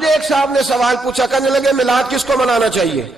مجھے ایک صاحب نے سوال پوچھا، کہنے لگے، میلاد کس کو منانا چاہیے؟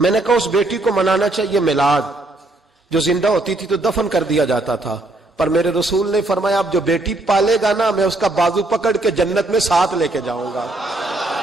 میں نے کہا، اس بیٹی کو منانا چاہیے میلاد۔ جو زندہ ہوتی تھی تو دفن کر دیا جاتا تھا، پر میرے رسول نے فرمایا، اب جو بیٹی پالے گا نا، میں اس کا بازو پکڑ کے جنت میں ساتھ لے کے جاؤں گا۔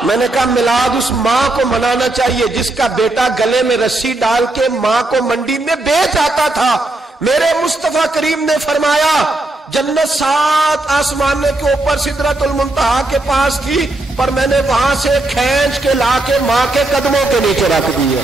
میں نے کہا، میلاد، اس ماں کو منانا چاہیے، جس کا بیٹا گلے میں رسی ڈال کے ماں کو منڈی میں بیچ آتا تھا۔ میرے مصطفیٰ کریم نے فرمایا جنت سات آسمان کے اوپر سدرت المنتہا کے پاس تھی، پر میں نے وہاں سے کھینچ کے لا کے ماں کے قدموں کے نیچے رکھ دی ہے۔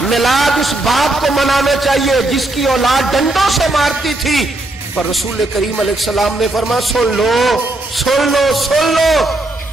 میلاد اس باپ کو منانا چاہیے جس کی اولاد ڈنڈوں سے مارتی تھی۔ پر رسول کریم علیہ السلام نے فرما سن لو سن لو سن لو۔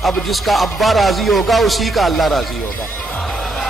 اب جس کا ابا راضی ہوگا، اسی کا اللہ راضی ہوگا۔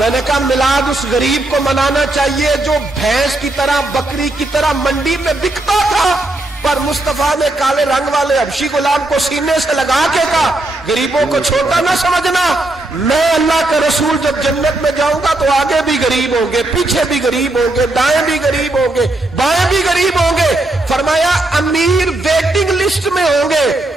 میں نے کہا، میلاد اس غریب کو منانا چاہیے جو بھینس کی طرح، بکری کی طرح منڈی میں بکتا تھا۔ پر مصطفیٰ نے کالے رنگ والے حبشی غلام کو سینے سے لگا کے کہا، غریبوں کو چھوٹا نہ سمجھنا۔ میں اللہ کا رسول جب جنت میں جاؤں گا تو آگے بھی غریب ہوں گے، پیچھے بھی غریب ہوں گے، دائیں بھی غریب ہوں گے، بائیں بھی غریب ہوں گے۔ فرمایا، امیر ویٹنگ لسٹ میں ہوں گے۔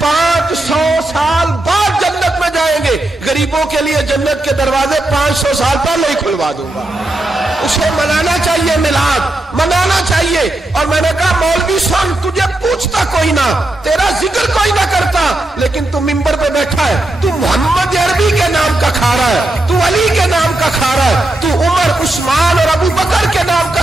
پانچ سو سال بعد جنت میں جائیں گے۔ غریبوں کے لیے جنت کے دروازے پانچ سو سال پہلے ہی کھلوا دوں گا۔ اسے منانا چاہیے ملاد، منانا چاہیے۔ اور میں نے کہا، مولوی سن تجھے پوچھتا کوئی نہ، تیرا ذکر کوئی نہ کرتا۔ لیکن تو ممبر پہ بیٹھا ہے، تو محمد عربی کے نام کا کھا رہا ہے، تو علی کے نام کا کھا رہا ہے، تو عمر، عثمان اور ابو بکر کے نام کا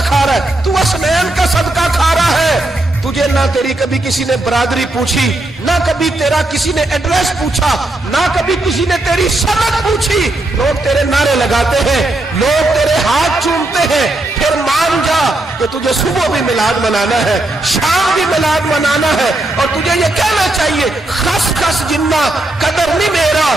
کھا رہا ہے، تو اسنین کا صدقہ کھا رہا ہے۔ تجھے نہ تیری کبھی کسی نے برادری پوچھی، نہ کبھی تیرا کسی نے ایڈریس پوچھا، نہ کبھی کسی نے تیری سمت پوچھی۔ لوگ تیرے نعرے لگاتے ہیں، لوگ تیرے ہاتھ چومتے ہیں، پھر مان جا کہ تجھے صبح بھی ملاد منانا ہے، شام بھی ملاد منانا ہے، اور تجھے یہ کہنا چاہیے، خس خس جنہ، قدر نہیں میرا،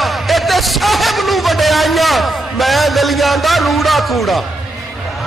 ایتے صاحب نو بڑے آئیاں میں گلیاں دا روڑا کوڑا۔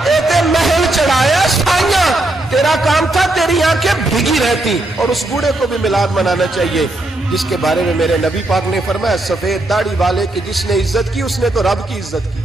ایتے محل چڑھایا سائیاں، تیرا کام تھا تیری آنکھیں بھیگی رہتی، اور اس بوڑھے کو بھی ملاد منانا چاہیے، جس کے بارے میں میرے نبی پاک نے فرمایا، سفید داڑھی والے کی جس نے عزت کی، اس نے تو رب کی عزت کی۔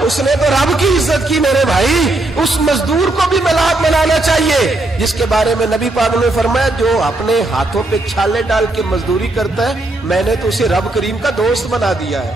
اس نے تو رب کی عزت کی میرے بھائی، اس مزدور کو بھی ملاد منانا چاہیے۔ جس کے بارے میں نبی پاک نے فرمایا، جو اپنے ہاتھوں پہ چھالے ڈال کے مزدوری کرتا ہے، میں نے تو اسے رب کریم کا دوست بنا دیا ہے۔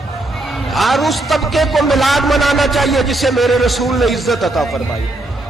اور اس طبقے کو ملاد منانا چاہیے جسے میرے رسول نے عزت عطا فرمائی۔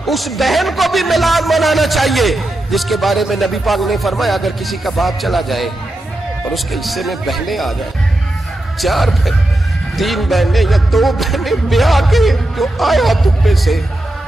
اس بہن کو بھی ملاد منانا چاہیے۔ جس کے بارے میں نبی پاک نے فرمایا، اگر کسی کا باپ چلا جائے اور اس کے حصے میں بہنیں آ جائیں، چار بہن۔ تین بہنیں یا دو بہنیں بیاہ کے جو آیا تپے سے۔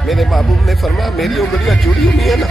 میرے محبوب نے فرمایا، میری انگلیاں جڑی ہوئی ہیں نا،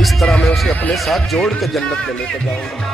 اس طرح میں اسے اپنے ساتھ جوڑ کے جنت میں لے کے جاؤں گا۔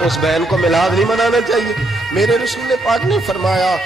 اس بہن کو ملاد نہیں منانا چاہیے۔ میرے رسول پاک نے فرمایا،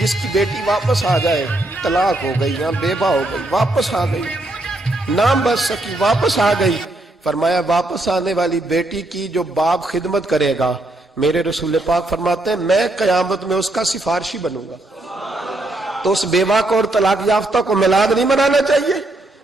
جس کی بیٹی واپس آ جائے، طلاق ہو گئی یا بیوہ ہو گئی، واپس آ گئی۔ نام بس سکی، واپس آ گئی۔ فرمایا، واپس آنے والی بیٹی کی جو باپ خدمت کرے گا میرے رسول پاک فرماتے ہیں، میں قیامت میں اس کا سفارشی بنوں گا۔ تو اس بیوہ کو اور طلاق یافتہ کو ملاد نہیں منانا چاہیے۔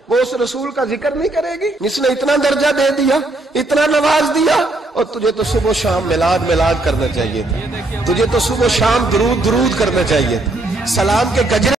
وہ اس رسول کا ذکر نہیں کرے گی۔ اس نے اتنا درجہ دے دیا، اتنا نواز دیا، اور تجھے تو صبح شام ملاد ملاد کرنا چاہیے تھا۔ تجھے تو صبح شام درود درود کرنا چاہیے تھا۔ سلام کے گجرے